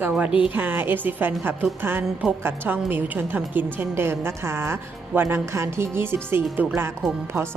สวัสดีค่ะ FC แฟนคลับทุกท่านพบกับช่องมิวชวนทำกินเช่นเดิมนะคะ วันอังคารที่ 24 ตุลาคม พศ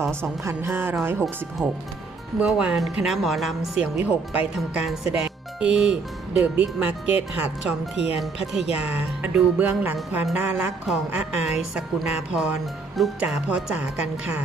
2566 เมื่อวานคณะหมอลำเสียงวิหกไปทำการแสดงที่เดอะบิ๊กมาร์เก็ตหาดจอมเทียน พัทยา มาดูเบื้องหลังความน่ารักของอาอาย สกุณาพร ลูกจ๋าพ่อจ๋ากันค่ะ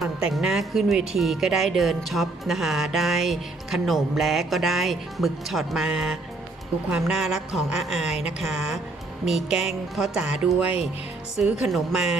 ก่อนแต่งหน้าขึ้นเวทีก็ได้เดินช็อปนะคะ ได้ขนมและก็ได้หมึกช็อตมา ดูความน่ารักของอาอายนะคะ มีแกล้งพ่อจ๋าด้วย ซื้อขนมมา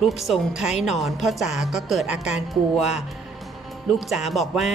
รูปทรงคล้ายหนอนพ่อจ๋าก็เกิดอาการกลัว ลูกจ๋าบอกว่า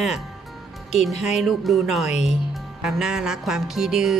กินให้ลูกดูหน่อย ความน่ารักความขี้ดื้อ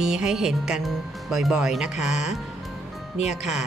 มีให้เห็นกันบ่อยๆนะคะ เนี่ยค่ะ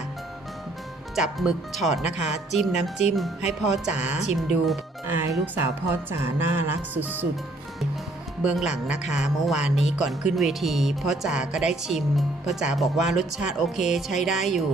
จับหมึกช็อตนะคะ จิ้มน้ำจิ้มให้พ่อจ๋าชิมดูอายลูกสาวพ่อจ๋าน่ารักสุดๆ บื้องหลังนะคะ เมื่อวานนี้ก่อนขึ้นเวทีพ่อจ๋าก็ได้ชิมพ่อจ๋าบอกว่ารสชาติโอเคใช้ได้อยู่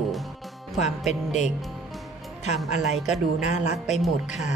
ความเป็นเด็กทำอะไรก็ดูน่ารักไปหมดค่ะ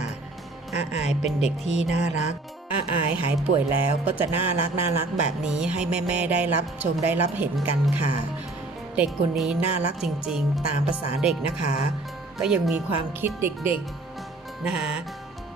อาอายเป็นเด็กที่น่ารักอาอายหายป่วยแล้วก็จะน่ารักน่ารักแบบนี้ให้แม่ๆได้รับชมได้รับเห็นกันค่ะ เด็กคนนี้น่ารักจริงๆ ตามภาษาเด็กนะคะ ก็ยังมีความคิดเด็กๆนะคะ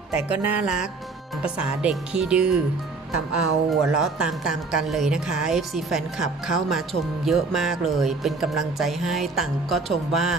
แต่ก็น่ารักตามภาษาเด็กขี้ดื้อ ทำเอาหัวเราะตามๆกันเลยนะคะ FC แฟนคลับเข้ามาชมเยอะมากเลย เป็นกำลังใจให้ต่างก็ชมว่า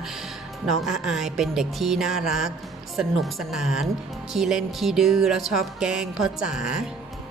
น้องอาอายเป็นเด็กที่น่ารัก สนุกสนาน ขี้เล่นขี้ดื้อแล้วชอบแกล้งพ่อจ๋า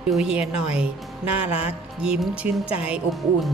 ดูเฮียหน่อย น่ารัก ยิ้มชื่นใจอบอุ่น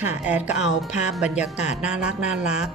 ค่ะแอดก็เอาภาพบรรยากาศน่ารักน่ารัก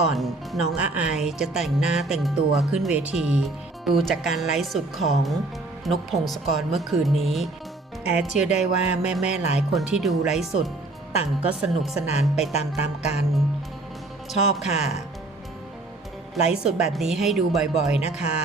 ก่อนน้องอาอายจะแต่งหน้าแต่งตัวขึ้นเวที ดูจากการไลฟ์สดของ นกพงศกรเมื่อคืนนี้ แอดเชื่อได้ว่าแม่ๆหลายคนที่ดูไลฟ์สดต่างก็สนุกสนานไปตามๆกัน ชอบค่ะ ไลฟ์สดแบบนี้ให้ดูบ่อยๆนะคะ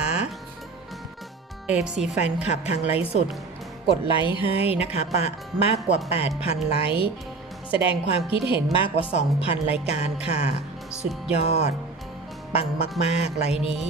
FC แฟนคลับทางไลฟ์สดกดไลค์ให้นะคะปะมากกว่า 8,000 ไลค์แสดงความคิดเห็นมากกว่า 2,000 รายการค่ะ สุดยอด ปังมาก ๆ ไลน์นี้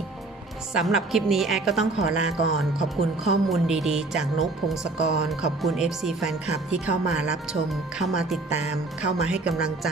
สำหรับคลิปนี้แอดก็ต้องขอลาก่อน ขอบคุณข้อมูลดีๆ จากนกพงศกร ขอบคุณ FC แฟนคลับที่เข้ามารับชม เข้ามาติดตาม เข้ามาให้กำลังใจ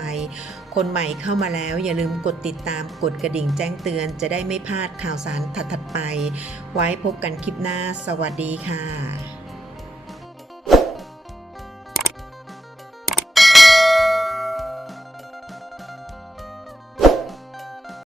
คนใหม่เข้ามาแล้วอย่าลืมกดติดตาม กดกระดิ่งแจ้งเตือน จะได้ไม่พลาดข่าวสารถัดๆไป ไว้พบกันคลิปหน้า สวัสดีค่ะ